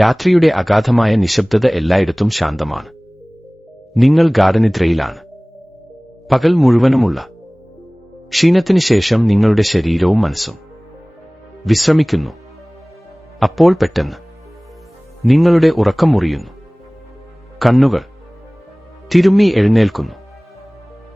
രാത്രിയുടെ അഗാധമായ നിശബ്ദത എല്ലായിടത്തും ശാന്തമാണ്. നിങ്ങൾ ഗാഠനിദ്രയിലാണ്. പകൽ മുഴുവനുമുള്ള. ക്ഷീണത്തിന് ശേഷം നിങ്ങളുടെ ശരീരവും മനസ്സും. വിശ്രമിക്കുന്നു. അപ്പോൾ പെട്ടെന്ന്. നിങ്ങളുടെ ഉറക്കം മുറിയുന്നു. കണ്ണുകൾ. തിരുമ്മി എഴുന്നേൽക്കുന്നു.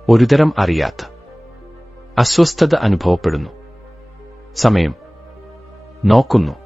ഒരുതരം അറിയാത്ത. അസ്വസ്ഥത അനുഭവപ്പെടുന്നു. സമയം. നോക്കുന്നു.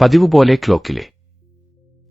പതിവ് പോലെ ക്ലോക്കിലെ.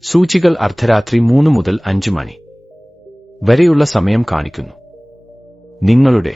സൂചികൾ അർദ്ധരാത്രി മൂന്ന് മുതൽ അഞ്ച് മണി. വരെയുള്ള സമയം കാണിക്കുന്നു. നിങ്ങളുടെ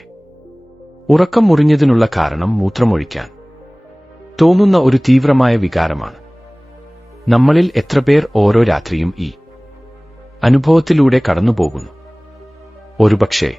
ഉറക്കം മുറിഞ്ഞതിനുള്ള കാരണം മൂത്രമൊഴിക്കാൻ. തോന്നുന്ന ഒരു തീവ്രമായ വികാരമാണ്. നമ്മളിൽ എത്ര പേർ ഓരോ രാത്രിയും ഈ അനുഭവത്തിലൂടെ കടന്നുപോകുന്നു. ഒരുപക്ഷേ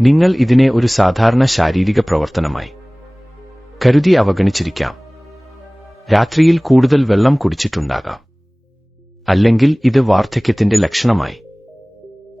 നിങ്ങൾ ഇതിനെ ഒരു സാധാരണ ശാരീരിക പ്രവർത്തനമായി കരുതി അവഗണിച്ചിരിക്കാം. രാത്രിയിൽ കൂടുതൽ വെള്ളം കുടിച്ചിട്ടുണ്ടാകാം. അല്ലെങ്കിൽ ഇത് വാർദ്ധക്യത്തിന്റെ ലക്ഷണമായി.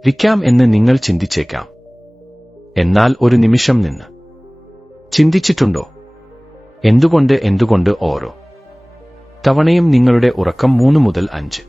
രിക്കാം എന്ന് നിങ്ങൾ ചിന്തിച്ചേക്കാം. എന്നാൽ ഒരു നിമിഷം നിന്ന്. ചിന്തിച്ചിട്ടുണ്ടോ? എന്തുകൊണ്ട് എന്തുകൊണ്ട് ഓരോ? തവണയും നിങ്ങളുടെ ഉറക്കം മൂന്ന് മുതൽ അഞ്ച്.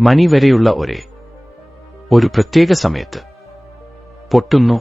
മണി വരെയുള്ള ഒരേ. ഒരു പ്രത്യേക സമയത്ത്. പൊട്ടുന്നു.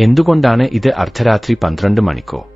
എന്തുകൊണ്ടാണ് ഇത് അർദ്ധരാത്രി പന്ത്രണ്ട് മണിക്കോ?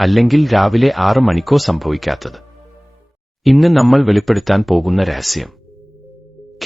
അല്ലെങ്കിൽ രാവിലെ ആറ് മണിക്കോ സംഭവിക്കാത്തത്. ഇന്ന് നമ്മൾ വെളിപ്പെടുത്താൻ പോകുന്ന രഹസ്യം.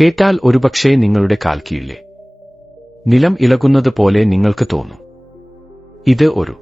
കേട്ടാൽ ഒരുപക്ഷേ നിങ്ങളുടെ കാൽക്കീഴിലെ നിലം ഇളകുന്നത് പോലെ നിങ്ങൾക്ക് തോന്നും. ഇത് ഒരു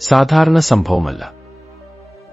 സാധാരണ സംഭവമല്ല.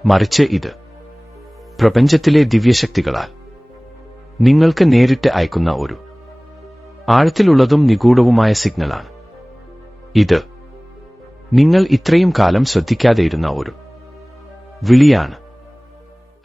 മറിച്ച് ഇത് പ്രപഞ്ചത്തിലെ ദിവ്യശക്തികളാൽ നിങ്ങൾക്ക് നേരിട്ട് അയക്കുന്ന ഒരു ആഴത്തിലുള്ളതും നിഗൂഢവുമായ സിഗ്നലാണ്. ഇത് നിങ്ങൾ ഇത്രയും കാലം ശ്രദ്ധിക്കാതെയിരുന്ന ഒരു വിളിയാണ്.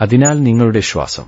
അതിനാൽ നിങ്ങളുടെ ശ്വാസം.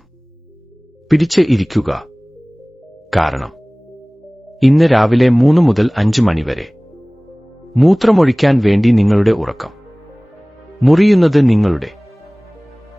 പിടിച്ച് ഇരിക്കുക. കാരണം ഇന്ന് രാവിലെ മൂന്ന് മുതൽ അഞ്ച് മണിവരെ മൂത്രമൊഴിക്കാൻ വേണ്ടി നിങ്ങളുടെ ഉറക്കം. മുറിയുന്നത് നിങ്ങളുടെ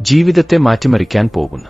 ജീവിതത്തെ മാറ്റിമറിക്കാൻ പോകുന്ന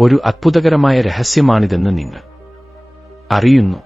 ഒരു അത്ഭുതകരമായ രഹസ്യമാണിതെന്ന് നിങ്ങൾ അറിയുന്നു.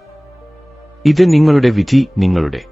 ഇത് നിങ്ങളുടെ വിധി നിങ്ങളുടെ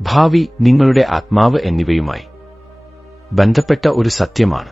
ഭാവി നിങ്ങളുടെ ആത്മാവ് എന്നിവയുമായി. ബന്ധപ്പെട്ട ഒരു സത്യമാണ്.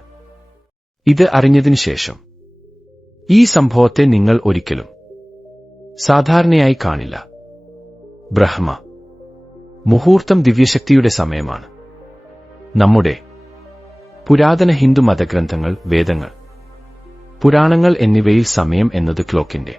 ഇത് അറിഞ്ഞതിനു ശേഷം. ഈ സംഭവത്തെ നിങ്ങൾ ഒരിക്കലും സാധാരണയായി കാണില്ല. ബ്രഹ്മ മുഹൂർത്തം ദിവ്യശക്തിയുടെ സമയമാണ്. നമ്മുടെ പുരാതന ഹിന്ദു മതഗ്രന്ഥങ്ങൾ വേദങ്ങൾ പുരാണങ്ങൾ എന്നിവയിൽ സമയം എന്നത് ക്ലോക്കിന്റെ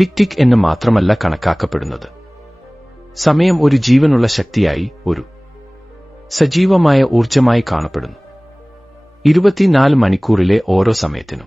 ടിക് ടിക് എന്ന് മാത്രമല്ല കണക്കാക്കപ്പെടുന്നത്. സമയം ഒരു ജീവനുള്ള ശക്തിയായി ഒരു സജീവമായ ഊർജമായി കാണപ്പെടുന്നു. ഇരുപത്തിനാല് മണിക്കൂറിലെ ഓരോ സമയത്തിനും.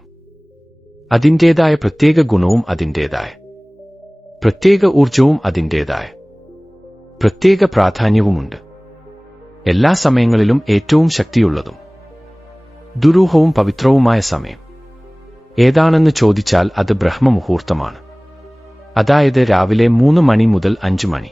അതിന്റേതായ പ്രത്യേക ഗുണവും അതിന്റേതായ പ്രത്യേക ഊർജവും അതിന്റേതായ പ്രത്യേക പ്രാധാന്യവുമുണ്ട്. എല്ലാ സമയങ്ങളിലും ഏറ്റവും ശക്തിയുള്ളതും. ദുരൂഹവും പവിത്രവുമായ സമയം. ഏതാണെന്ന് ചോദിച്ചാൽ അത് ബ്രഹ്മമുഹൂർത്തമാണ്. അതായത് രാവിലെ മൂന്ന് മണി മുതൽ അഞ്ചു മണി.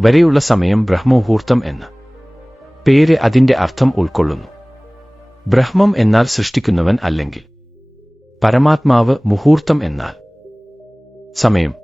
വരെയുള്ള സമയം ബ്രഹ്മമുഹൂർത്തം എന്ന്. പേര് അതിന്റെ അർത്ഥം ഉൾക്കൊള്ളുന്നു. ബ്രഹ്മം എന്നാൽ സൃഷ്ടിക്കുന്നവൻ അല്ലെങ്കിൽ പരമാത്മാവ് മുഹൂർത്തം എന്നാൽ. സമയം.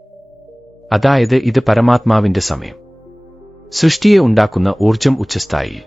അതായത് ഇത് പരമാത്മാവിന്റെ സമയം. സൃഷ്ടിയെ ഉണ്ടാക്കുന്ന ഊർജം ഉച്ചസ്ഥായിയിൽ.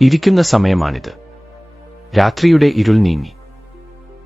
ഇരിക്കുന്ന സമയമാണിത്. രാത്രിയുടെ ഇരുൾ നീങ്ങി.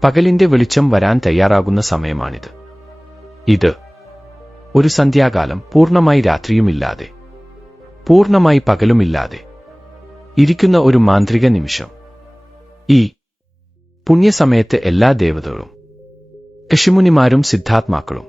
പകലിന്റെ വെളിച്ചം വരാൻ തയ്യാറാകുന്ന സമയമാണിത്. ഇത് ഒരു സന്ധ്യാകാലം പൂർണമായി രാത്രിയുമില്ലാതെ. പൂർണമായി പകലുമില്ലാതെ. ഇരിക്കുന്ന ഒരു മാന്ത്രിക നിമിഷം. ഈ പുണ്യസമയത്ത് എല്ലാ ദേവതകളും യശുമുനിമാരും സിദ്ധാത്മാക്കളും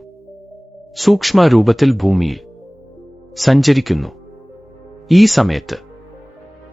സൂക്ഷ്മ രൂപത്തിൽ ഭൂമിയിൽ സഞ്ചരിക്കുന്നു. ഈ സമയത്ത്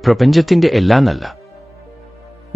പ്രപഞ്ചത്തിന്റെ എല്ലാ നല്ല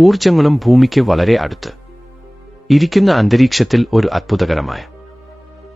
ഊർജങ്ങളും ഭൂമിക്ക് വളരെ അടുത്ത് ഇരിക്കുന്ന അന്തരീക്ഷത്തിൽ ഒരു അത്ഭുതകരമായ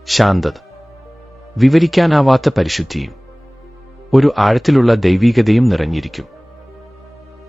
ശാന്തത. വിവരിക്കാനാവാത്ത പരിശുദ്ധിയും ഒരു ആഴത്തിലുള്ള ദൈവീകതയും നിറഞ്ഞിരിക്കും.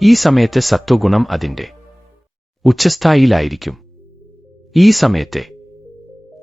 ഈ സമയത്ത് സത്വഗുണം അതിന്റെ ഉച്ചസ്ഥായിലായിരിക്കും. ഈ സമയത്തെ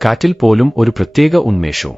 കാറ്റിൽ പോലും ഒരു പ്രത്യേക ഉന്മേഷവും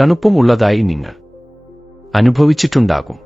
തണുപ്പും ഉള്ളതായി നിങ്ങൾ അനുഭവിച്ചിട്ടുണ്ടാകും.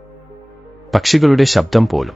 പക്ഷികളുടെ ശബ്ദം പോലും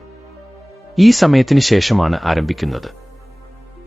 ഈ സമയത്തിന് ശേഷമാണ് ആരംഭിക്കുന്നത്.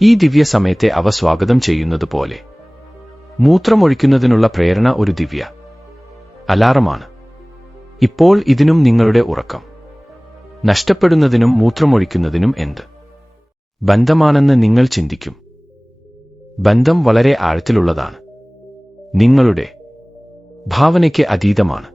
ഈ ദിവ്യ സമയത്തെ അവ സ്വാഗതം ചെയ്യുന്നത് പോലെ മൂത്രമൊഴിക്കുന്നതിനുള്ള പ്രേരണ ഒരു ദിവ്യ. അലാറമാണ്. ഇപ്പോൾ ഇതിനും നിങ്ങളുടെ ഉറക്കം. നഷ്ടപ്പെടുന്നതിനും മൂത്രമൊഴിക്കുന്നതിനും എന്ത്? ബന്ധമാണെന്ന് നിങ്ങൾ ചിന്തിക്കും. ബന്ധം വളരെ ആഴത്തിലുള്ളതാണ്. നിങ്ങളുടെ ഭാവനയ്ക്ക് അതീതമാണ്.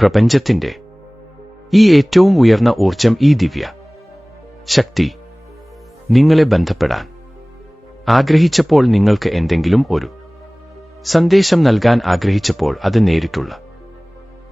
പ്രപഞ്ചത്തിന്റെ ഈ ഏറ്റവും ഉയർന്ന ഊർജം ഈ ദിവ്യ. ശക്തി. നിങ്ങളെ ബന്ധപ്പെടാൻ. ആഗ്രഹിച്ചപ്പോൾ നിങ്ങൾക്ക് എന്തെങ്കിലും ഒരു സന്ദേശം നൽകാൻ ആഗ്രഹിച്ചപ്പോൾ അത് നേരിട്ടുള്ള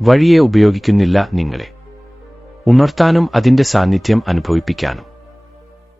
വഴിയെ ഉപയോഗിക്കുന്നില്ല നിങ്ങളെ. ഉണർത്താനും അതിന്റെ സാന്നിധ്യം അനുഭവിപ്പിക്കാനും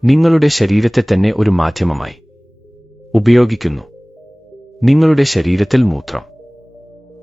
നിങ്ങളുടെ ശരീരത്തെ തന്നെ ഒരു മാധ്യമമായി ഉപയോഗിക്കുന്നു. നിങ്ങളുടെ ശരീരത്തിൽ മൂത്രം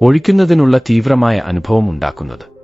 ഒഴിക്കുന്നതിനുള്ള തീവ്രമായ അനുഭവം ഉണ്ടാക്കുന്നത്.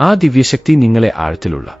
ആ ദിവ്യശക്തി നിങ്ങളെ ആഴത്തിലുള്ള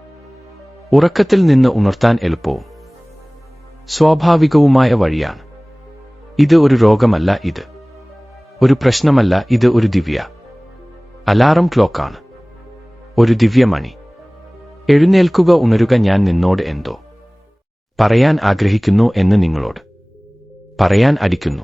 ഉറക്കത്തിൽ നിന്ന് ഉണർത്താൻ എളുപ്പവും സ്വാഭാവികവുമായ വഴിയാണ്. ഇത് ഒരു രോഗമല്ല ഇത്. ഒരു പ്രശ്നമല്ല ഇത് ഒരു ദിവ്യ. അലാറം ക്ലോക്കാണ്. ഒരു ദിവ്യമണി. എഴുന്നേൽക്കുക ഉണരുക ഞാൻ നിന്നോട് എന്തോ. പറയാൻ ആഗ്രഹിക്കുന്നു എന്ന് നിങ്ങളോട്. പറയാൻ അടിക്കുന്നു.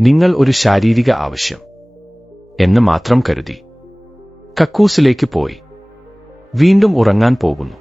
നിങ്ങൾ ഒരു ശാരീരിക ആവശ്യം. എന്ന് മാത്രം കരുതി. കക്കൂസിലേക്ക് പോയി. വീണ്ടും ഉറങ്ങാൻ പോകുന്നു.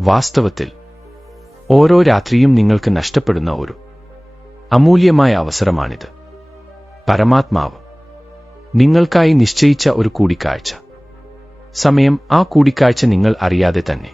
വാസ്തവത്തിൽ ഓരോ രാത്രിയും നിങ്ങൾക്ക് നഷ്ടപ്പെടുന്ന ഒരു അമൂല്യമായ അവസരമാണിത്. പരമാത്മാവ്. നിങ്ങൾക്കായി നിശ്ചയിച്ച ഒരു കൂടിക്കാഴ്ച. സമയം ആ കൂടിക്കാഴ്ച നിങ്ങൾ അറിയാതെ തന്നെ.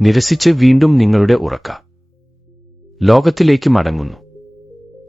നിരസിച്ച് വീണ്ടും നിങ്ങളുടെ ഉറക്ക. ലോകത്തിലേക്ക് മടങ്ങുന്നു.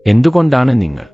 എന്തുകൊണ്ടാണ് നിങ്ങൾ?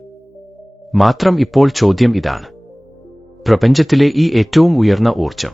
മാത്രം ഇപ്പോൾ ചോദ്യം ഇതാണ്. പ്രപഞ്ചത്തിലെ ഈ ഏറ്റവും ഉയർന്ന ഊർജം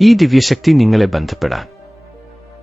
ഈ ദിവ്യശക്തി നിങ്ങളെ ബന്ധപ്പെടാൻ.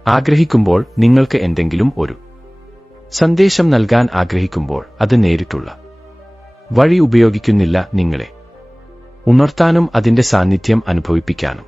ആഗ്രഹിക്കുമ്പോൾ നിങ്ങൾക്ക് എന്തെങ്കിലും ഒരു സന്ദേശം നൽകാൻ ആഗ്രഹിക്കുമ്പോൾ അത് നേരിട്ടുള്ള വഴി ഉപയോഗിക്കുന്നില്ല നിങ്ങളെ. ഉണർത്താനും അതിന്റെ സാന്നിധ്യം അനുഭവിപ്പിക്കാനും.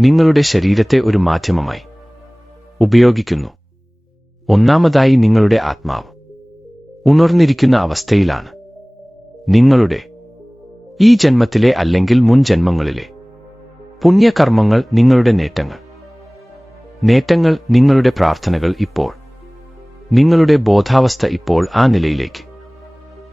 നിങ്ങളുടെ ശരീരത്തെ ഒരു മാധ്യമമായി ഉപയോഗിക്കുന്നു. ഒന്നാമതായി നിങ്ങളുടെ ആത്മാവ്. ഉണർന്നിരിക്കുന്ന അവസ്ഥയിലാണ്. നിങ്ങളുടെ ഈ ജന്മത്തിലെ അല്ലെങ്കിൽ മുൻ ജന്മങ്ങളിലെ പുണ്യകർമ്മങ്ങൾ നിങ്ങളുടെ നേട്ടങ്ങൾ. നേട്ടങ്ങൾ നിങ്ങളുടെ പ്രാർത്ഥനകൾ ഇപ്പോൾ. നിങ്ങളുടെ ബോധാവസ്ഥ ഇപ്പോൾ ആ നിലയിലേക്ക്.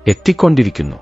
എത്തിക്കൊണ്ടിരിക്കുന്നു.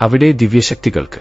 അവിടെ ദിവ്യശക്തികൾക്ക്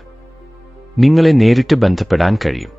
നിങ്ങളെ നേരിട്ട് ബന്ധപ്പെടാൻ കഴിയും.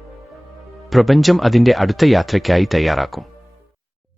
പ്രപഞ്ചം അതിന്റെ അടുത്ത യാത്രയ്ക്കായി തയ്യാറാക്കും.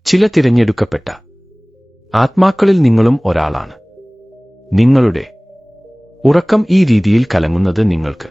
ചില തിരഞ്ഞെടുക്കപ്പെട്ട ആത്മാക്കളിൽ നിങ്ങളും ഒരാളാണ്. നിങ്ങളുടെ ഉറക്കം ഈ രീതിയിൽ കലങ്ങുന്നത് നിങ്ങൾക്ക്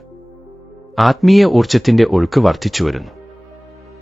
ആത്മീയ ഊർജത്തിന്റെ ഒഴുക്ക് വർദ്ധിച്ചുവരുന്നു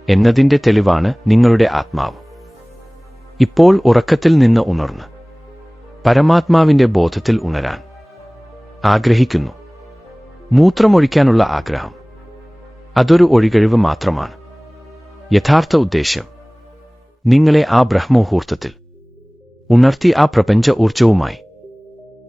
എന്നതിന്റെ തെളിവാണ് നിങ്ങളുടെ ആത്മാവ്. ഇപ്പോൾ ഉറക്കത്തിൽ നിന്ന് ഉണർന്ന് പരമാത്മാവിന്റെ ബോധത്തിൽ ഉണരാൻ ആഗ്രഹിക്കുന്നു. മൂത്രമൊഴിക്കാനുള്ള ആഗ്രഹം. അതൊരു ഒഴികഴിവ് മാത്രമാണ്. യഥാർത്ഥ ഉദ്ദേശ്യം. നിങ്ങളെ ആ ബ്രഹ്മമുഹൂർത്തത്തിൽ ഉണർത്തി ആ പ്രപഞ്ച ഊർജവുമായി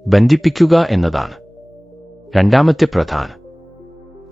ബന്ധിപ്പിക്കുക എന്നതാണ് രണ്ടാമത്തെ പ്രധാന.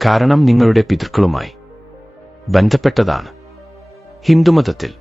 കാരണം നിങ്ങളുടെ പിതൃക്കളുമായി ബന്ധപ്പെട്ടതാണ്. ഹിന്ദുമതത്തിൽ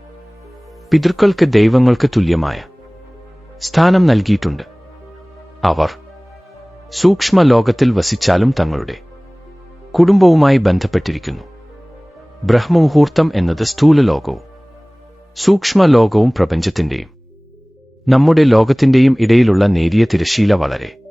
പിതൃക്കൾക്ക് ദൈവങ്ങൾക്ക് തുല്യമായ സ്ഥാനം നൽകിയിട്ടുണ്ട്. അവർ സൂക്ഷ്മ ലോകത്തിൽ വസിച്ചാലും തങ്ങളുടെ കുടുംബവുമായി ബന്ധപ്പെട്ടിരിക്കുന്നു. ബ്രഹ്മമുഹൂർത്തം എന്നത് സ്ഥൂല ലോകവും സൂക്ഷ്മ ലോകവും പ്രപഞ്ചത്തിന്റെയും നമ്മുടെ ലോകത്തിന്റെയും ഇടയിലുള്ള നേരിയ തിരശീല വളരെ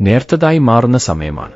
നേർത്തതായി മാറുന്ന സമയമാണ്.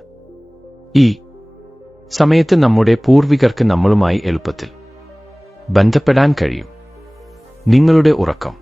ഈ സമയത്ത് നമ്മുടെ പൂർവികർക്ക് നമ്മളുമായി എളുപ്പത്തിൽ ബന്ധപ്പെടാൻ കഴിയും. നിങ്ങളുടെ ഉറക്കം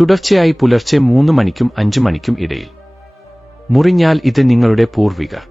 തുടർച്ചയായി പുലർച്ചെ മൂന്ന് മണിക്കും അഞ്ചു മണിക്കും ഇടയിൽ. മുറിഞ്ഞാൽ ഇത് നിങ്ങളുടെ പൂർവികർ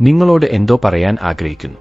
നിങ്ങളോട് എന്തോ പറയാൻ ആഗ്രഹിക്കുന്നു.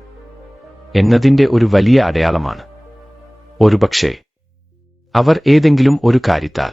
എന്നതിന്റെ ഒരു വലിയ അടയാളമാണ്. ഒരുപക്ഷേ അവർ ഏതെങ്കിലും ഒരു കാര്യത്താൽ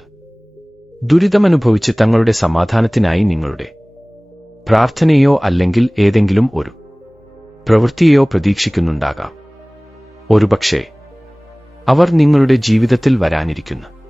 ദുരിതമനുഭവിച്ച് തങ്ങളുടെ സമാധാനത്തിനായി നിങ്ങളുടെ പ്രാർത്ഥനയോ അല്ലെങ്കിൽ ഏതെങ്കിലും ഒരു പ്രവൃത്തിയോ പ്രതീക്ഷിക്കുന്നുണ്ടാകാം. ഒരുപക്ഷേ അവർ നിങ്ങളുടെ ജീവിതത്തിൽ വരാനിരിക്കുന്ന.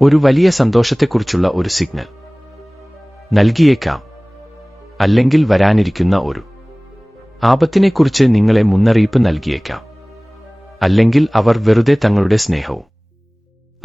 ഒരു വലിയ സന്തോഷത്തെക്കുറിച്ചുള്ള ഒരു സിഗ്നൽ. നൽകിയേക്കാം. അല്ലെങ്കിൽ വരാനിരിക്കുന്ന ഒരു. ആപത്തിനെക്കുറിച്ച് നിങ്ങളെ മുന്നറിയിപ്പ് നൽകിയേക്കാം. അല്ലെങ്കിൽ അവർ വെറുതെ തങ്ങളുടെ സ്നേഹവും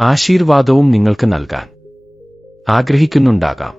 ആശീർവാദവും നിങ്ങൾക്ക് നൽകാൻ ആഗ്രഹിക്കുന്നുണ്ടാകാം.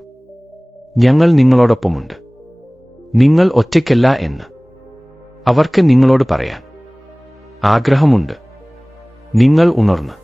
ഞങ്ങൾ നിങ്ങളോടൊപ്പമുണ്ട്. നിങ്ങൾ ഒറ്റയ്ക്കല്ല എന്ന്. അവർക്ക് നിങ്ങളോട് പറയാൻ ആഗ്രഹമുണ്ട്. നിങ്ങൾ ഉണർന്ന്.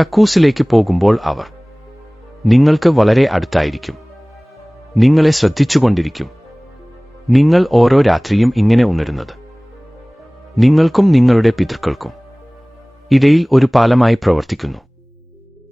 കക്കൂസിലേക്ക് പോകുമ്പോൾ അവർ നിങ്ങൾക്ക് വളരെ അടുത്തായിരിക്കും. നിങ്ങളെ ശ്രദ്ധിച്ചുകൊണ്ടിരിക്കും. നിങ്ങൾ ഓരോ രാത്രിയും ഇങ്ങനെ ഉണരുന്നത്. നിങ്ങൾക്കും നിങ്ങളുടെ പിതൃക്കൾക്കും ഇടയിൽ ഒരു പാലമായി പ്രവർത്തിക്കുന്നു.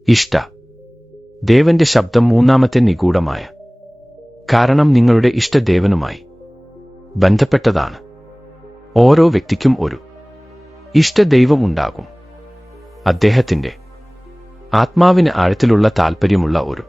ഇഷ്ട ദേവന്റെ ശബ്ദം മൂന്നാമത്തെ നിഗൂഢമായ. കാരണം നിങ്ങളുടെ ഇഷ്ടദേവനുമായി ബന്ധപ്പെട്ടതാണ്. ഓരോ വ്യക്തിക്കും ഒരു ഇഷ്ടദൈവം ഉണ്ടാകും. അദ്ദേഹത്തിന്റെ ആത്മാവിന് ആഴത്തിലുള്ള താൽപ്പര്യമുള്ള ഒരു.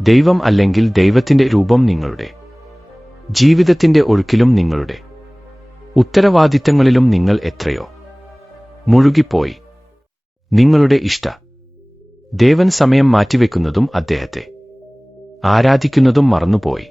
ദൈവം അല്ലെങ്കിൽ ദൈവത്തിന്റെ രൂപം നിങ്ങളുടെ. ജീവിതത്തിന്റെ ഒഴുക്കിലും നിങ്ങളുടെ. ഉത്തരവാദിത്തങ്ങളിലും നിങ്ങൾ എത്രയോ. മുഴുകിപ്പോയി. നിങ്ങളുടെ ഇഷ്ട. ദേവൻ സമയം മാറ്റിവെക്കുന്നതും അദ്ദേഹത്തെ. ആരാധിക്കുന്നതും മറന്നുപോയി.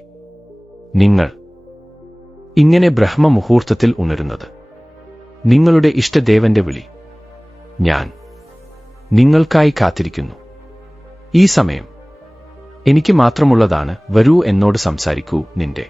നിങ്ങൾ. ഇങ്ങനെ ബ്രഹ്മമുഹൂർത്തത്തിൽ ഉണരുന്നത്. നിങ്ങളുടെ ഇഷ്ടദേവന്റെ വിളി. ഞാൻ. നിങ്ങൾക്കായി കാത്തിരിക്കുന്നു. ഈ സമയം എനിക്ക് മാത്രമുള്ളതാണ് വരൂ എന്നോട് സംസാരിക്കൂ നിന്റെ.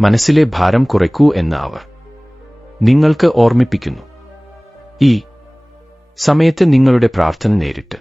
മനസ്സിലെ ഭാരം കുറയ്ക്കൂ എന്ന് അവർ നിങ്ങൾക്ക് ഓർമ്മിപ്പിക്കുന്നു. ഈ സമയത്ത് നിങ്ങളുടെ പ്രാർത്ഥന നേരിട്ട്.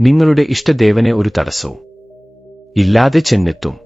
നിങ്ങളുടെ ഇഷ്ടദേവനെ ഒരു തടസ്സവും ഇല്ലാതെ ചെന്നെത്തും.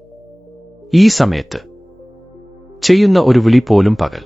ഈ സമയത്ത് ചെയ്യുന്ന ഒരു വിളി പോലും പകൽ.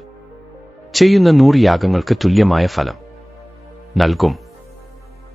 ചെയ്യുന്ന നൂറ് യാഗങ്ങൾക്ക് തുല്യമായ ഫലം നൽകും.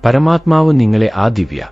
പരമാത്മാവ് നിങ്ങളെ ആ ദിവ്യ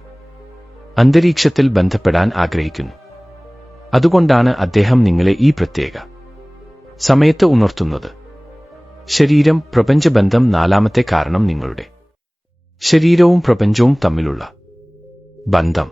അന്തരീക്ഷത്തിൽ ബന്ധപ്പെടാൻ ആഗ്രഹിക്കുന്നു. അതുകൊണ്ടാണ് അദ്ദേഹം നിങ്ങളെ ഈ പ്രത്യേക സമയത്ത് ഉണർത്തുന്നത്. ശരീരം പ്രപഞ്ചബന്ധം നാലാമത്തെ കാരണം നിങ്ങളുടെ ശരീരവും പ്രപഞ്ചവും തമ്മിലുള്ള ബന്ധം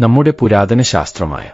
നമ്മുടെ പുരാതന ശാസ്ത്രമായ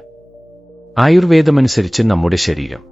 ആയുർവേദമനുസരിച്ച് നമ്മുടെ ശരീരം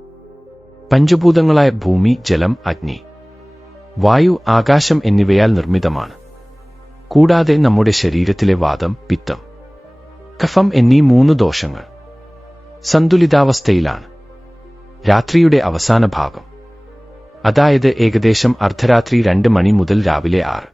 പഞ്ചഭൂതങ്ങളായ ഭൂമി ജലം അഗ്നി വായു ആകാശം എന്നിവയാൽ നിർമ്മിതമാണ്. കൂടാതെ നമ്മുടെ ശരീരത്തിലെ വാദം പിത്തം. കഫം എന്നീ മൂന്ന് ദോഷങ്ങൾ സന്തുലിതാവസ്ഥയിലാണ്. രാത്രിയുടെ അവസാന ഭാഗം. അതായത് ഏകദേശം അർദ്ധരാത്രി രണ്ട് മണി മുതൽ രാവിലെ ആറ്.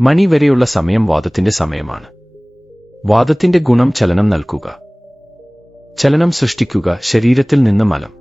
മണി വരെയുള്ള സമയം വാദത്തിന്റെ സമയമാണ്. വാദത്തിന്റെ ഗുണം ചലനം നൽകുക. ചലനം സൃഷ്ടിക്കുക ശരീരത്തിൽ നിന്ന് മലം.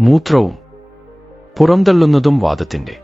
മൂത്രവും പുറന്തള്ളുന്നതും വാദത്തിന്റെ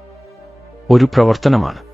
ഒരു പ്രവർത്തനമാണ്.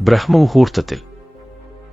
ബ്രഹ്മമുഹൂർത്തത്തിൽ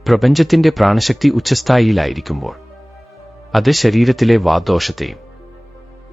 പ്രപഞ്ചത്തിന്റെ പ്രാണശക്തി ഉച്ചസ്ഥായിയിലായിരിക്കുമ്പോൾ അത് ശരീരത്തിലെ വാദോഷത്തെയും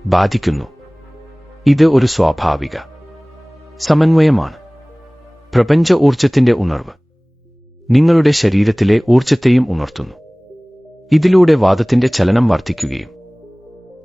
ബാധിക്കുന്നു. ഇത് ഒരു സ്വാഭാവിക സമന്വയമാണ്. പ്രപഞ്ച ഊർജത്തിന്റെ ഉണർവ് നിങ്ങളുടെ ശരീരത്തിലെ ഊർജത്തെയും ഉണർത്തുന്നു. ഇതിലൂടെ വാദത്തിന്റെ ചലനം വർദ്ധിക്കുകയും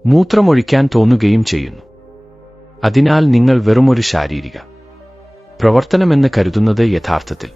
മൂത്രമൊഴിക്കാൻ തോന്നുകയും ചെയ്യുന്നു. അതിനാൽ നിങ്ങൾ വെറുമൊരു ശാരീരിക പ്രവർത്തനമെന്ന് കരുതുന്നത് യഥാർത്ഥത്തിൽ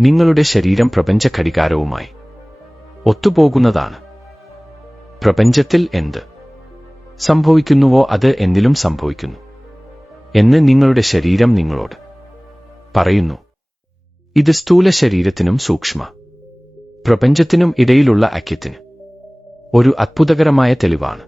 നിങ്ങളുടെ ശരീരം പ്രപഞ്ച ഘടികാരവുമായി ഒത്തുപോകുന്നതാണ്. പ്രപഞ്ചത്തിൽ എന്ത് സംഭവിക്കുന്നുവോ അത് എന്നിലും സംഭവിക്കുന്നു എന്ന് നിങ്ങളുടെ ശരീരം നിങ്ങളോട് പറയുന്നു. ഇത് സ്ഥൂല ശരീരത്തിനും സൂക്ഷ്മ പ്രപഞ്ചത്തിനും ഇടയിലുള്ള ഐക്യത്തിന് ഒരു അത്ഭുതകരമായ തെളിവാണ്.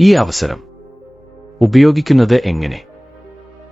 ഈ അവസരം ഉപയോഗിക്കുന്നത് എങ്ങനെ?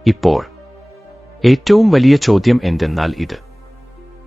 ഇപ്പോൾ ഏറ്റവും വലിയ ചോദ്യം എന്തെന്നാൽ ഇത്.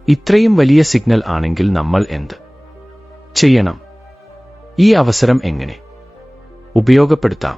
ഇത്രയും വലിയ സിഗ്നൽ ആണെങ്കിൽ നമ്മൾ എന്ത് ചെയ്യണം? ഈ അവസരം എങ്ങനെ? ഉപയോഗപ്പെടുത്താം.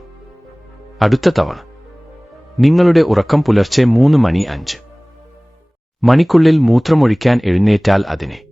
അടുത്ത തവണ. നിങ്ങളുടെ ഉറക്കം പുലർച്ചെ മൂന്ന് മണി അഞ്ച്. മണിക്കുള്ളിൽ മൂത്രമൊഴിക്കാൻ എഴുന്നേറ്റാൽ അതിനെ.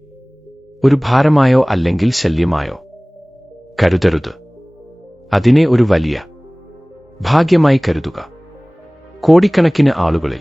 ഒരു ഭാരമായോ അല്ലെങ്കിൽ ശല്യമായോ? കരുതരുത്. അതിനെ ഒരു വലിയ ഭാഗ്യമായി കരുതുക. കോടിക്കണക്കിന് ആളുകളിൽ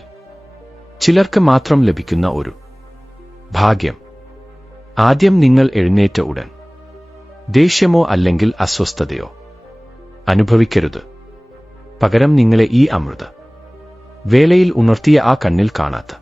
ചിലർക്ക് മാത്രം ലഭിക്കുന്ന ഒരു ഭാഗ്യം. ആദ്യം നിങ്ങൾ എഴുന്നേറ്റ ഉടൻ. ദേഷ്യമോ അല്ലെങ്കിൽ അസ്വസ്ഥതയോ. അനുഭവിക്കരുത്. പകരം നിങ്ങളെ ഈ അമൃത. വേലയിൽ ഉണർത്തിയ ആ കണ്ണിൽ കാണാത്ത.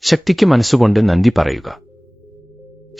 ശക്തിക്ക് മനസ്സുകൊണ്ട് നന്ദി പറയുക.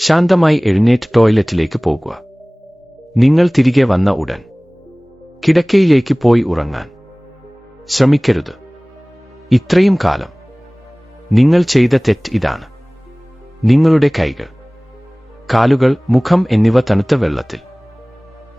ശാന്തമായി എഴുന്നേറ്റ് ടോയ്ലറ്റിലേക്ക് പോകുക. നിങ്ങൾ തിരികെ വന്ന ഉടൻ. കിടക്കയിലേക്ക് പോയി ഉറങ്ങാൻ. ശ്രമിക്കരുത്. ഇത്രയും കാലം. നിങ്ങൾ ചെയ്ത തെറ്റ് ഇതാണ്. നിങ്ങളുടെ കൈകൾ കാലുകൾ മുഖം എന്നിവ തണുത്ത വെള്ളത്തിൽ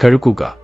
കഴുകുക.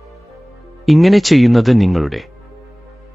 ഇങ്ങനെ ചെയ്യുന്നത് നിങ്ങളുടെ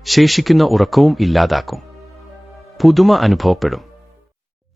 ശേഷിക്കുന്ന ഉറക്കവും ഇല്ലാതാക്കും. പുതുമ അനുഭവപ്പെടും.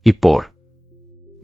ഇപ്പോൾ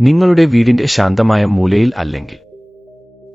നിങ്ങളുടെ വീടിന്റെ ശാന്തമായ മൂലയിൽ അല്ലെങ്കിൽ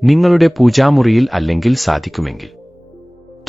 നിങ്ങളുടെ പൂജാമുറിയിൽ അല്ലെങ്കിൽ സാധിക്കുമെങ്കിൽ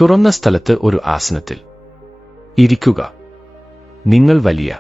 തുറന്ന സ്ഥലത്ത് ഒരു ആസനത്തിൽ ഇരിക്കുക. നിങ്ങൾ വലിയ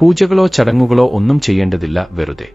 പൂജകളോ ചടങ്ങുകളോ ഒന്നും ചെയ്യേണ്ടതില്ല വെറുതെ.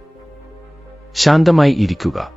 ശാന്തമായി ഇരിക്കുക.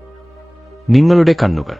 നിങ്ങളുടെ കണ്ണുകൾ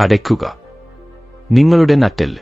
അടയ്ക്കുക. നിങ്ങളുടെ നട്ടെല്ല്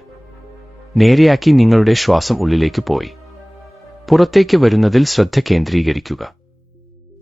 നേരെയാക്കി നിങ്ങളുടെ ശ്വാസം ഉള്ളിലേക്ക് പോയി. പുറത്തേക്ക് വരുന്നതിൽ ശ്രദ്ധ കേന്ദ്രീകരിക്കുക.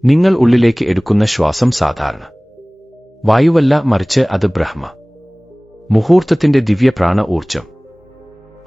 നിങ്ങൾ ഉള്ളിലേക്ക് എടുക്കുന്ന ശ്വാസം സാധാരണ. വായുവല്ല മറിച്ച് അത് ബ്രഹ്മ. മുഹൂർത്തത്തിന്റെ ദിവ്യ പ്രാണ ഊർജം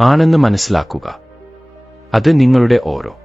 ആണെന്ന് മനസ്സിലാക്കുക. അത് നിങ്ങളുടെ ഓരോ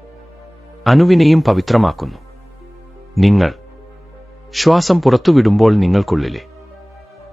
അണുവിനെയും പവിത്രമാക്കുന്നു. നിങ്ങൾ ശ്വാസം പുറത്തുവിടുമ്പോൾ നിങ്ങൾക്കുള്ളിലെ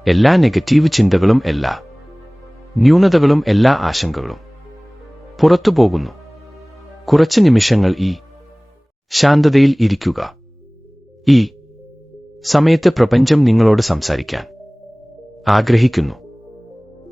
എല്ലാ നെഗറ്റീവ് ചിന്തകളും എല്ലാ ന്യൂനതകളും എല്ലാ ആശങ്കകളും പുറത്തു പോകുന്നു. കുറച്ച് നിമിഷങ്ങൾ ഈ ശാന്തതയിൽ ഇരിക്കുക. ഈ സമയത്ത് പ്രപഞ്ചം നിങ്ങളോട് സംസാരിക്കാൻ ആഗ്രഹിക്കുന്നു.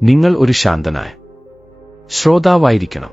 നിങ്ങൾ ഒരു ശാന്തനായ ശ്രോതാവായിരിക്കണം.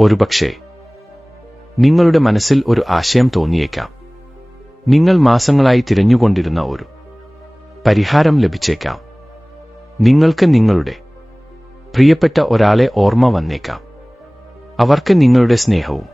ഒരുപക്ഷേ നിങ്ങളുടെ മനസ്സിൽ ഒരു ആശയം തോന്നിയേക്കാം. നിങ്ങൾ മാസങ്ങളായി തിരഞ്ഞുകൊണ്ടിരുന്ന ഒരു പരിഹാരം ലഭിച്ചേക്കാം. നിങ്ങൾക്ക് നിങ്ങളുടെ പ്രിയപ്പെട്ട ഒരാളെ ഓർമ്മ വന്നേക്കാം. അവർക്ക് നിങ്ങളുടെ സ്നേഹവും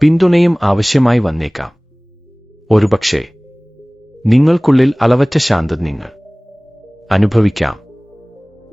പിന്തുണയും ആവശ്യമായി വന്നേക്കാം. ഒരുപക്ഷേ നിങ്ങൾക്കുള്ളിൽ അളവറ്റ ശാന്തത നിങ്ങൾ അനുഭവിക്കാം.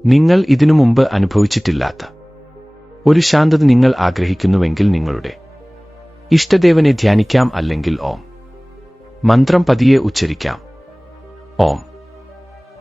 നിങ്ങൾ ഇതിനു മുമ്പ് അനുഭവിച്ചിട്ടില്ലാത്ത ഒരു ശാന്തത നിങ്ങൾ ആഗ്രഹിക്കുന്നുവെങ്കിൽ നിങ്ങളുടെ ഇഷ്ടദേവനെ ധ്യാനിക്കാം അല്ലെങ്കിൽ ഓം. മന്ത്രം പതിയെ ഉച്ചരിക്കാം. ഓം.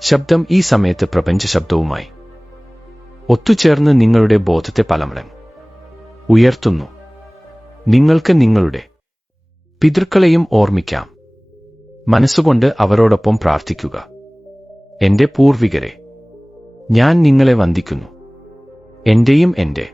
ശബ്ദം ഈ സമയത്ത് പ്രപഞ്ച ശബ്ദവുമായി ഒത്തുചേർന്ന് നിങ്ങളുടെ ബോധത്തെ പലമടം ഉയർത്തുന്നു. നിങ്ങൾക്ക് നിങ്ങളുടെ പിതൃക്കളെയും ഓർമ്മിക്കാം. മനസ്സുകൊണ്ട് അവരോടൊപ്പം പ്രാർത്ഥിക്കുക. എന്റെ പൂർവികരെ ഞാൻ നിങ്ങളെ വന്ദിക്കുന്നു. എന്റെയും എന്റെ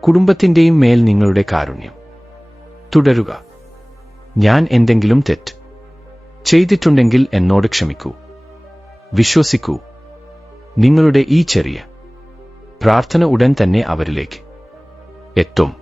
കുടുംബത്തിന്റെയും മേൽ നിങ്ങളുടെ കാരുണ്യം. തുടരുക. ഞാൻ എന്തെങ്കിലും തെറ്റ് ചെയ്തിട്ടുണ്ടെങ്കിൽ എന്നോട് ക്ഷമിക്കൂ. വിശ്വസിക്കൂ. നിങ്ങളുടെ ഈ ചെറിയ പ്രാർത്ഥന ഉടൻ തന്നെ അവരിലേക്ക് എത്തും.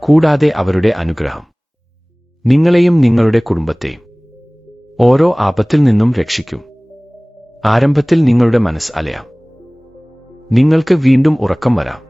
കൂടാതെ അവരുടെ അനുഗ്രഹം. നിങ്ങളെയും നിങ്ങളുടെ കുടുംബത്തെയും ഓരോ ആപത്തിൽ നിന്നും രക്ഷിക്കും. ആരംഭത്തിൽ നിങ്ങളുടെ മനസ്സ് അലയാം. നിങ്ങൾക്ക് വീണ്ടും ഉറക്കം വരാം.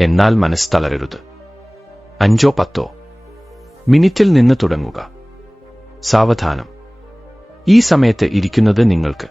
എന്നാൽ മനസ്സ് തളരരുത്. അഞ്ചോ പത്തോ മിനിറ്റിൽ നിന്ന് തുടങ്ങുക. സാവധാനം. ഈ സമയത്ത് ഇരിക്കുന്നത് നിങ്ങൾക്ക്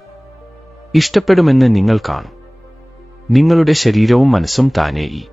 ഇഷ്ടപ്പെടുമെന്ന് നിങ്ങൾ കാണും. നിങ്ങളുടെ ശരീരവും മനസ്സും താനേ ഈ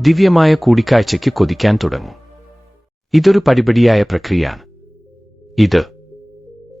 ദിവ്യമായ കൂടിക്കാഴ്ചയ്ക്ക് കൊതിക്കാൻ തുടങ്ങും. ഇതൊരു പടിപടിയായ പ്രക്രിയയാണ്. ഇത്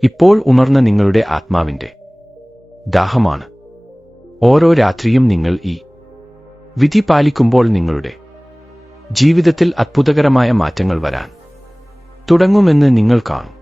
ഇപ്പോൾ ഉണർന്ന നിങ്ങളുടെ ആത്മാവിന്റെ ദാഹമാണ്. ഓരോ രാത്രിയും നിങ്ങൾ ഈ വിധി പാലിക്കുമ്പോൾ നിങ്ങളുടെ ജീവിതത്തിൽ അത്ഭുതകരമായ മാറ്റങ്ങൾ വരാൻ തുടങ്ങുമെന്ന് നിങ്ങൾ കാണും.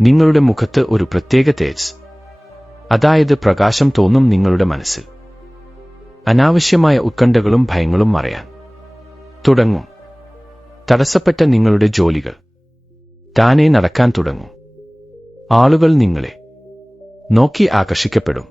നിങ്ങളുടെ മുഖത്ത് ഒരു പ്രത്യേക തേജ് അതായത് പ്രകാശം തോന്നും നിങ്ങളുടെ മനസ്സിൽ. അനാവശ്യമായ ഉത്കണ്ഠകളും ഭയങ്ങളും മറയാൻ. തുടങ്ങും. തടസ്സപ്പെട്ട നിങ്ങളുടെ ജോലികൾ. താനേ നടക്കാൻ തുടങ്ങും. ആളുകൾ നിങ്ങളെ. നോക്കി ആകർഷിക്കപ്പെടും.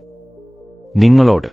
നിങ്ങളോട്.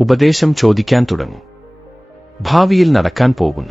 ഉപദേശം ചോദിക്കാൻ തുടങ്ങും. ഭാവിയിൽ നടക്കാൻ പോകുന്ന.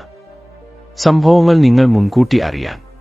സംഭവങ്ങൾ നിങ്ങൾ മുൻകൂട്ടി അറിയാൻ.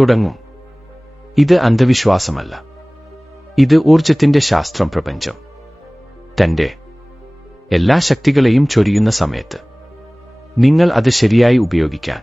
തുടങ്ങും. ഇത് അന്ധവിശ്വാസമല്ല. ഇത് ഊർജത്തിന്റെ ശാസ്ത്രം പ്രപഞ്ചം. തന്റെ എല്ലാ ശക്തികളെയും ചൊരിയുന്ന സമയത്ത് നിങ്ങൾ അത് ശരിയായി ഉപയോഗിക്കാൻ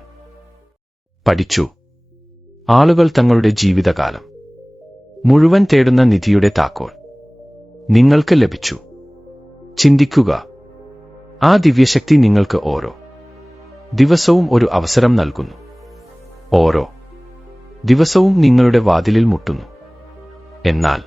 പഠിച്ചു. ആളുകൾ തങ്ങളുടെ ജീവിതകാലം മുഴുവൻ തേടുന്ന നിധിയുടെ താക്കോൽ നിങ്ങൾക്ക് ലഭിച്ചു. ചിന്തിക്കുക ആ ദിവ്യശക്തി നിങ്ങൾക്ക് ഓരോ ദിവസവും ഒരു അവസരം നൽകുന്നു. ഓരോ ദിവസവും നിങ്ങളുടെ വാതിലിൽ മുട്ടുന്നു. എന്നാൽ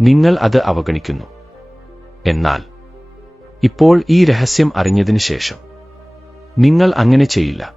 നിങ്ങൾ അത് അവഗണിക്കുന്നു. എന്നാൽ ഇപ്പോൾ ഈ രഹസ്യം അറിഞ്ഞതിന് ശേഷം നിങ്ങൾ അങ്ങനെ ചെയ്യില്ല.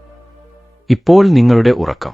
ഇപ്പോൾ നിങ്ങളുടെ ഉറക്കം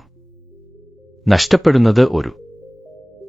നഷ്ടപ്പെടുന്നത് ഒരു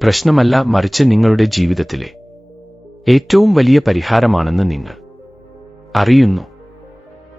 പ്രശ്നമല്ല മറിച്ച് നിങ്ങളുടെ ജീവിതത്തിലെ ഏറ്റവും വലിയ പരിഹാരമാണെന്ന് നിങ്ങൾ അറിയുന്നു.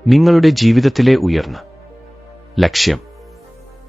നിങ്ങളുടെ ജീവിതത്തിലെ ഉയർന്ന ലക്ഷ്യം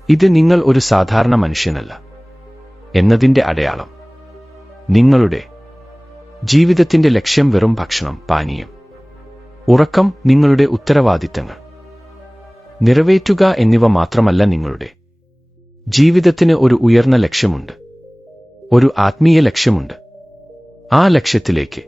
ഇത് നിങ്ങൾ ഒരു സാധാരണ മനുഷ്യനല്ല എന്നതിന്റെ അടയാളം. നിങ്ങളുടെ ജീവിതത്തിന്റെ ലക്ഷ്യം വെറും ഭക്ഷണം പാനീയം. ഉറക്കം നിങ്ങളുടെ ഉത്തരവാദിത്തങ്ങൾ. നിറവേറ്റുക എന്നിവ മാത്രമല്ല നിങ്ങളുടെ. ജീവിതത്തിന് ഒരു ഉയർന്ന ലക്ഷ്യമുണ്ട്. ഒരു ആത്മീയ ലക്ഷ്യമുണ്ട്. ആ ലക്ഷ്യത്തിലേക്ക്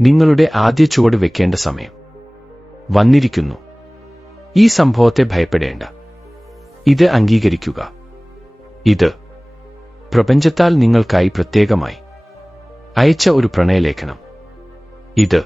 നിങ്ങളുടെ ആദ്യ ചുവട് വെക്കേണ്ട സമയം വന്നിരിക്കുന്നു. ഈ സംഭവത്തെ ഭയപ്പെടേണ്ട. ഇത് അംഗീകരിക്കുക. ഇത് പ്രപഞ്ചത്താൽ നിങ്ങൾക്കായി പ്രത്യേകമായി അയച്ച ഒരു പ്രണയലേഖനം. ഇത്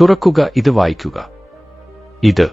തുറക്കുക ഇത് വായിക്കുക. ഇത്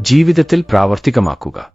ജീവിതത്തിൽ പ്രാവർത്തികമാക്കുക.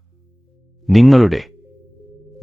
നിങ്ങളുടെ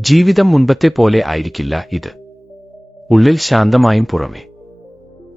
ജീവിതം മുൻപത്തെ പോലെ ആയിരിക്കില്ല ഇത്. ഉള്ളിൽ ശാന്തമായും പുറമേ.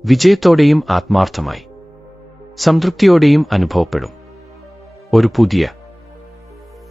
വിജയത്തോടെയും ആത്മാർത്ഥമായി. സംതൃപ്തിയോടെയും അനുഭവപ്പെടും. ഒരു പുതിയ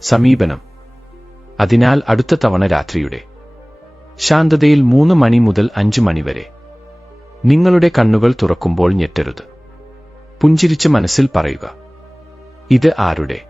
സമീപനം. അതിനാൽ അടുത്ത തവണ രാത്രിയുടെ. ശാന്തതയിൽ മൂന്ന് മണി മുതൽ അഞ്ചു മണി വരെ. നിങ്ങളുടെ കണ്ണുകൾ തുറക്കുമ്പോൾ ഞെട്ടരുത്. പുഞ്ചിരിച്ച് മനസ്സിൽ പറയുക ഇത് ആരുടെ?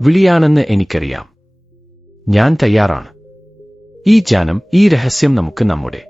വിളിയാണെന്ന് എനിക്കറിയാം. ഞാൻ തയ്യാറാണ്. ഈ ജാനം ഈ രഹസ്യം നമുക്ക് നമ്മുടെ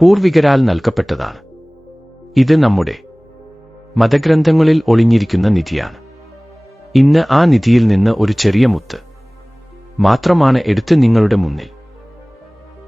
പൂർവികരാൽ നൽകപ്പെട്ടതാണ്. ഇത് നമ്മുടെ മതഗ്രന്ഥങ്ങളിൽ ഒളിഞ്ഞിരിക്കുന്ന നിധിയാണ്. ഇന്ന് ആ നിധിയിൽ നിന്ന് ഒരു ചെറിയ മുത്ത് മാത്രമാണ് എടുത്ത് നിങ്ങളുടെ മുന്നിൽ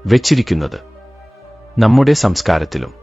വെച്ചിരിക്കുന്നത്. നമ്മുടെ സംസ്കാരത്തിലും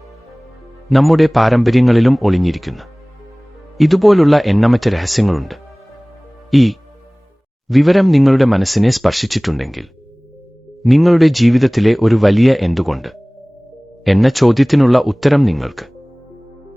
നമ്മുടെ പാരമ്പര്യങ്ങളിലും ഒളിഞ്ഞിരിക്കുന്ന. ഇതുപോലുള്ള എണ്ണമറ്റ രഹസ്യങ്ങളുണ്ട്. ഈ വിവരം നിങ്ങളുടെ മനസ്സിനെ സ്പർശിച്ചിട്ടുണ്ടെങ്കിൽ നിങ്ങളുടെ ജീവിതത്തിലെ ഒരു വലിയ എന്തുകൊണ്ട് എന്ന ചോദ്യത്തിനുള്ള ഉത്തരം നിങ്ങൾക്ക്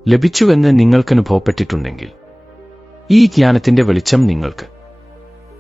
ലഭിച്ചുവെന്ന് നിങ്ങൾക്കനുഭവപ്പെട്ടിട്ടുണ്ടെങ്കിൽ ഈ ജ്ഞാനത്തിന്റെ വെളിച്ചം നിങ്ങൾക്ക്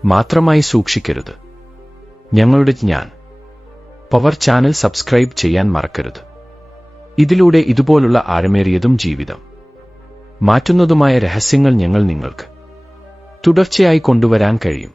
മാത്രമായി സൂക്ഷിക്കരുത്. ഞങ്ങളുടെ ജ്ഞാൻ പവർ ചാനൽ സബ്സ്ക്രൈബ് ചെയ്യാൻ മറക്കരുത്. ഇതിലൂടെ ഇതുപോലുള്ള ആഴമേറിയതും ജീവിതം മാറ്റുന്നതുമായ രഹസ്യങ്ങൾ ഞങ്ങൾ നിങ്ങൾക്ക് തുടർച്ചയായി കൊണ്ടുവരാൻ കഴിയും.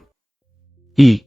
ഈ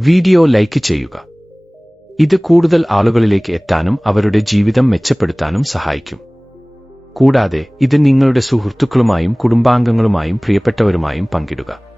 വീഡിയോ ലൈക്ക് ചെയ്യുക. ഇത് കൂടുതൽ ആളുകളിലേക്ക് എത്താനും അവരുടെ ജീവിതം മെച്ചപ്പെടുത്താനും സഹായിക്കും. കൂടാതെ ഇത് നിങ്ങളുടെ സുഹൃത്തുക്കളുമായും കുടുംബാംഗങ്ങളുമായും പ്രിയപ്പെട്ടവരുമായും പങ്കിടുക.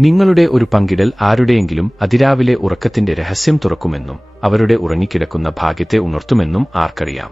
നിങ്ങളുടെ ഒരു പങ്കിടൽ ആരുടെയെങ്കിലും അതിരാവിലെ ഉറക്കത്തിന്റെ രഹസ്യം തുറക്കുമെന്നും അവരുടെ ഉറങ്ങിക്കിടക്കുന്ന ഭാഗ്യത്തെ ഉണർത്തുമെന്നും ആർക്കറിയാം.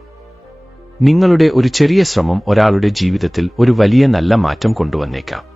നിങ്ങളുടെ ഒരു ചെറിയ ശ്രമം ഒരാളുടെ ജീവിതത്തിൽ ഒരു വലിയ നല്ല മാറ്റം കൊണ്ടുവന്നേക്കാം.